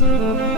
Música